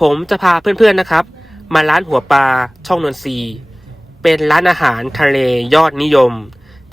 ผมจะพาเพื่อนๆนะครับ มาร้านหัวปลาช่องนนทรีเป็นร้านอาหารทะเลยอดนิยม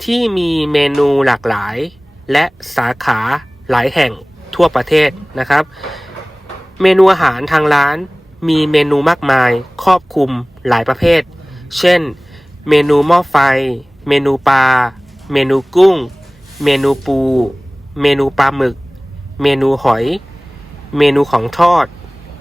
ที่มีเมนูหลากหลาย และสาขาหลายแห่งทั่วประเทศนะครับ เมนูอาหารทางร้านมีเมนูมากมายครอบคลุมหลายประเภท เช่น เมนูหม้อไฟ เมนูปลา เมนูกุ้ง เมนูปู เมนูปลาหมึก เมนูหอย เมนูของทอด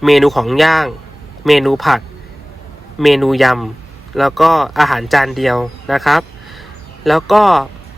เมนูของย่าง เมนูผัด เมนูยำ แล้วก็อาหารจานเดียวนะครับ แล้วก็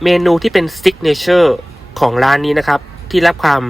เมนูที่เป็นซิกเนเจอร์ของร้านนี้นะครับ ที่รับความ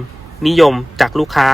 นิยมจากลูกค้า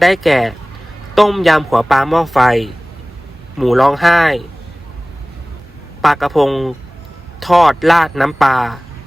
ได้แก่ ต้มยำหัวปลาหม้อไฟ หมูร้องไห้ปลากระพงทอดราดน้ำปลา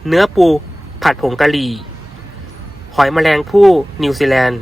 เนื้อปูผัดผงกะหรี่ หอยแมลงผู้นิวซีแลนด์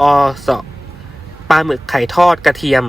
ออสอ ปลาหมึกไข่ทอดกระเทียม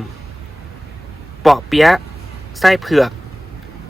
เปาะเปี๊ยะไส้เผือก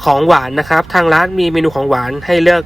ของหวานนะครับ ทางร้านมีเมนูของหวานให้เลือก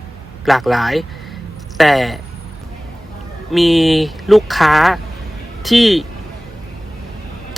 หลากหลาย แต่มีลูกค้าที่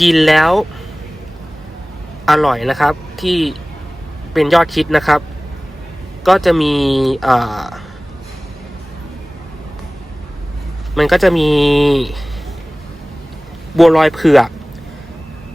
กินแล้วอร่อยนะครับ ที่เป็นยอดคิดนะครับ ก็จะมีมันก็จะมี บัวลอยเผือก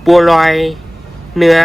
บัวลอยเนื้อ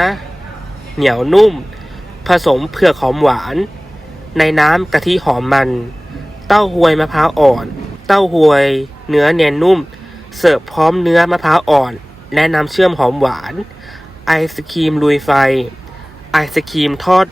เหนียวนุ่ม ผสมเผือกหอมหวาน ในน้ำกะทิหอมมัน เต้าหวยมะพร้าวอ่อน เต้าหวยเนื้อเนียนนุ่ม เสิร์ฟพร้อมเนื้อมะพร้าวอ่อน และน้ำเชื่อมหอมหวาน ไอศครีมลุยไฟ ไอศครีมทอด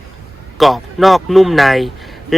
กรอบนอกนุ่มใน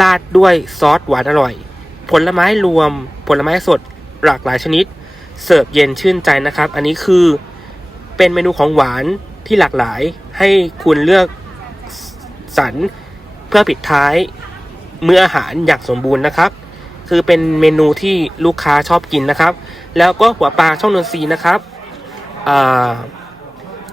ราดด้วยซอสหวานอร่อย ผลไม้รวม ผลไม้สดหลากหลายชนิด เสิร์ฟเย็นชื่นใจนะครับ อันนี้คือเป็นเมนูของหวานที่หลากหลายให้คุณเลือกสรรเพื่อปิดท้ายมื้ออาหารอย่างสมบูรณ์นะครับ คือเป็นเมนูที่ลูกค้าชอบกินนะครับ แล้วก็หัวปลาช่องนนทรีนะครับ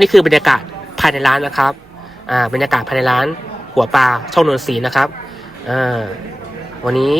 นี่คือบรรยากาศภายในร้านนะครับบรรยากาศภายในร้าน หัวปลาช่องนนทรีนะครับวันนี้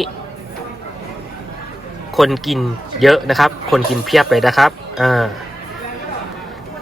คนกินเยอะนะครับ คนกินเพียบเลยนะครับอ่า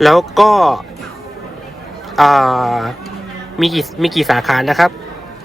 แล้วก็อ่ามีกี่มีกี่สาขานะครับ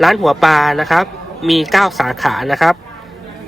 ร้านหัวปลานะครับ มีเก้าสาขานะครับ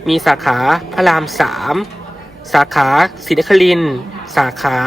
มีสาขาพระรามสามสาขาศรีนครินสาขา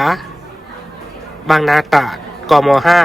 บางนาตราดกมห้า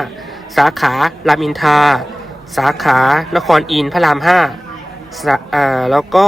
สาขารามอินทราสาขานครอินพระรามห้าสาอ่าแล้วก็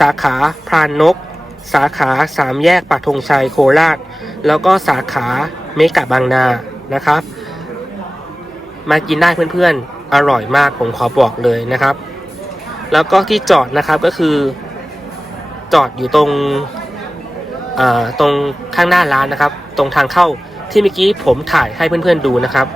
สาขาพรานนก สาขาสามแยกปักธงชัยโคราช แล้วก็สาขาเมกะบางนานะครับ มากินได้เพื่อนๆ อร่อยมากผมขอบอกเลยนะครับ แล้วก็ที่จอดนะครับก็คือ จอดอยู่ตรงตรงข้างหน้าร้านนะครับ ตรงทางเข้าที่เมื่อกี้ผมถ่ายให้เพื่อนๆดูนะครับ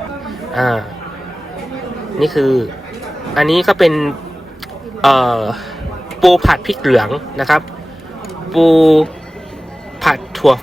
อ่านี่คือ อันนี้ก็เป็น เอ่อ ปูผัดพริกเหลืองนะครับ ปูผัดถั่ว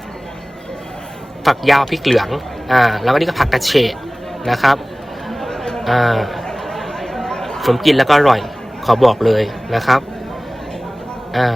ฝักยาวพริกเหลืองอ่าแล้วก็นี่ก็ผักกระเฉดนะครับอ่าผมกินแล้วก็อร่อยขอบอกเลยนะครับอ่า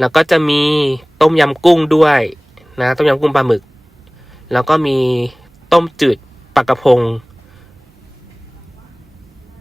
แล้วก็จะมีต้มยำกุ้งด้วยนะต้มยำกุ้งปลาหมึก แล้วก็มีต้มจืดปลากระพง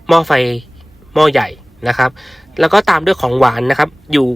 หม้อไฟหม้อใหญ่ นะครับ แล้วก็ตามด้วยของหวานนะครับ อยู่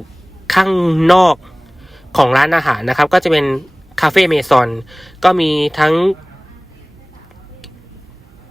ข้างนอกของร้านอาหารนะครับ ก็จะเป็นคาเฟ่เมซอนก็มีทั้ง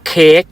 เค้ก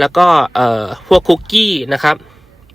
แล้วก็เอ่อพวกคุกกี้นะครับ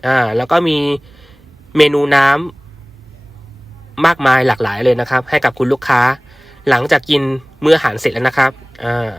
อ่าแล้วก็มีเมนูน้ำมากมายหลากหลายเลยนะครับ ให้กับคุณลูกค้า หลังจากกินมื้ออาหารเสร็จแล้วนะครับอ่า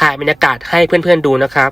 ถ่ายบรรยากาศให้เพื่อนๆดูนะครับ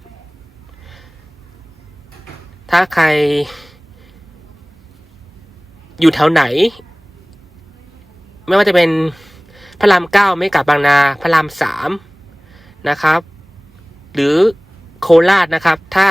ถ้าใคร อยู่แถวไหน ไม่ว่าจะเป็นพระรามเก้าไม่กลับบางนาพระรามสามนะครับ หรือโคราชนะครับ ถ้า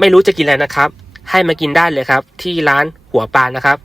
ไม่รู้จะกินอะไรนะครับ ให้มากินได้เลยครับ ที่ร้านหัวปลานะครับ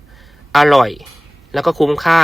อร่อย แล้วก็คุ้มค่า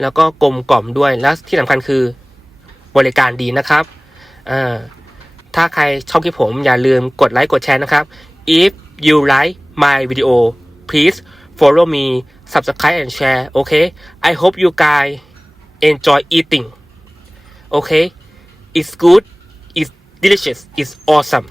แล้วก็กลมกล่อมด้วยแล้วที่สำคัญคือบริการดีนะครับอ่า ถ้าใครชอบคลิปผมอย่าลืมกดไลค์กดแชร์นะครับ if you like my video please follow me subscribe and share okay I hope you guys enjoy eating okay it's good it's delicious it's awesome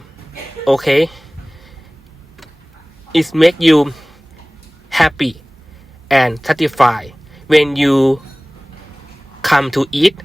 okay it's make you happy and satisfied when you come to eat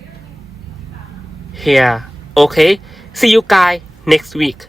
here okay See you guys next week.